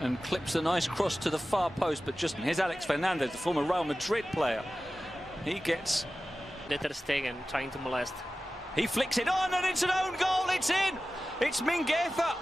and clips a nice cross to the far post, but just here's Alex Fernandez, the former Real Madrid player. He gets, Ter Stegen trying to molest. he flicks it on, and it's an own goal. It's in. It's Mingueza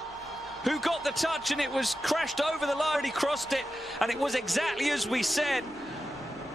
who got the touch, and it was crashed over the line. He crossed it, and it was exactly as we said.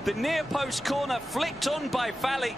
The near post corner flicked on by Fali,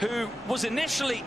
who was initially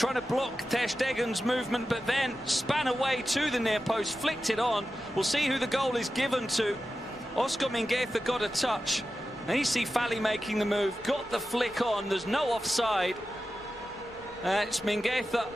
trying to block Ter Stegen's movement, but then span away to the near post, flicked it on. We'll see who the goal is given to. Oscar Mingueza got a touch. And you see Fali making the move, got the flick on. There's no offside. Uh, it's Mingueza.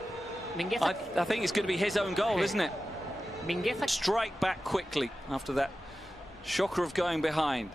Mingueza, I, I think it's going to be his own goal, isn't it? Mingueza Strike back quickly after that shocker of going behind.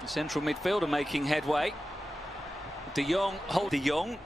The central midfielder making headway. De Jong, hold De Jong.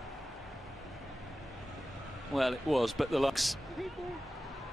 Well, it was, but the Lux.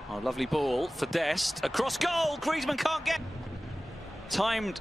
Oh, lovely ball for Dest. Across goal, Griezmann can't get. Timed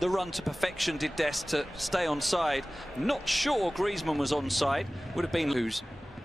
the run to perfection, did Dest to stay on side. Not sure Griezmann was on side. Would have been who's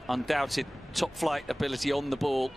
undoubted top flight ability on the ball.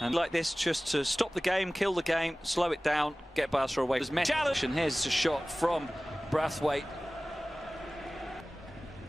And like this, just to stop the game, kill the game, slow it down, get Barca away. There's. Challenge, and here's a shot from Braithwaite.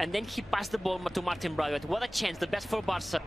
And then he passed the ball to Martin Braithwaite. What a chance, the best for Barca.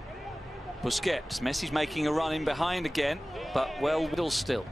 Busquets. Messi's making a run in behind again, but well middle still.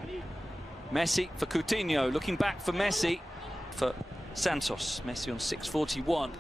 Messi for Coutinho, looking back for Messi for Santos. Messi on 6.41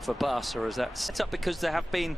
for Barca as that's set up because there have been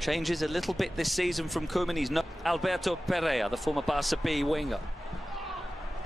changes a little bit this season from Koeman. He's not Alberto Pereira, the former Barca B winger,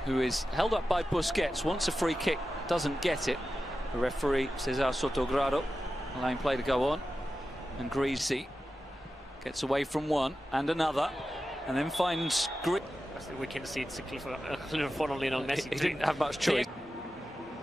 who is held up by Busquets, wants a free kick, doesn't get it. The referee, Cesar ah, Soto Grado, allowing play to go on. And Greasy gets away from one and another, and then finds Gre We can see it's a clear, a clear foul on Lionel Messi. He didn't have much choice.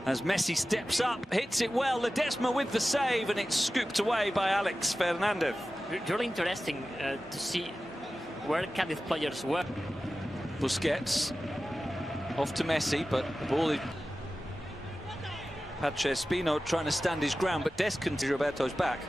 As Messi steps up, hits it well, Ledesma with the save, and it's scooped away by Alex Fernandez. Really interesting uh, to see where Cadiz players were. Busquets off to Messi, but the ball is. Pacha Espino trying to stand his ground, but Descant to Roberto's back.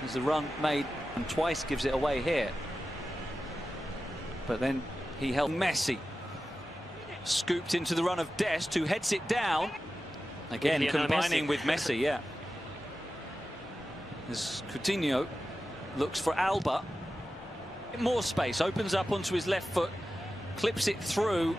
There's a run made and twice gives it away here. But then he held Messi. Scooped into the run of Dest, who heads it down. Again, combining Messi. with Messi, yeah. As Coutinho looks for Alba. More space, opens up onto his left foot, clips it through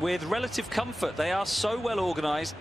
with relative comfort. They are so well organised.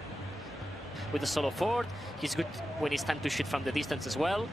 with the solo forward. He's good when it's time to shoot from the distance as well.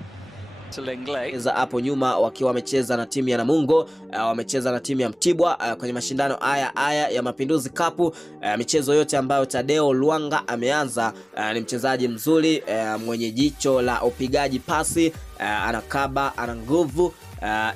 za hapo nyuma wakiwa wamecheza na timu ya Namungo uh, wamecheza na timu ya Mtibwa uh, kwenye mashindano haya haya ya Mapinduzi Cup. Uh, michezo yote ambayo Tadeo Luanga ameanza, uh, ni mchezaji mzuri uh, mwenye jicho la upigaji pasi uh, anakaba, ana nguvu.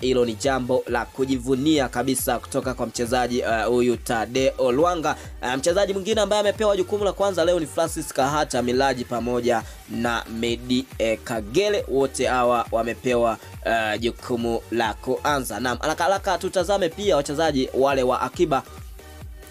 Hilo uh, ni jambo la kujivunia kabisa kutoka kwa mchezaji huyu uh, Tadeo olwanga Uh, mchezaji mwingine ambaye amepewa jukumu la kwanza leo ni Francis Kahata Milaji pamoja na Medi eh, Kagere, wote hawa wamepewa uh, jukumu la kuanza. Naam, haraka tutazame pia wachezaji wale wa akiba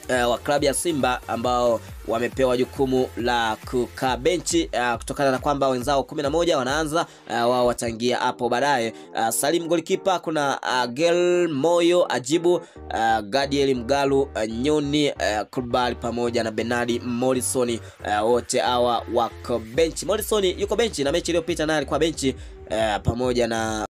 uh, wa klabu ya Simba ambao wamepewa jukumu la kukaa benchi uh, kutokana na kwamba wenzao 11 wanaanza uh, wao wataingia hapo baadaye. Uh, Salim golikipa, kuna uh, Gel Moyo Ajibu, uh, Gadiel Mgalu, uh, Nyoni uh, Kulbali pamoja na Benadi Morrison uh, wote hawa wako benchi. Morrison yuko benchi na mechi iliyopita naye alikuwa benchi uh, pamoja na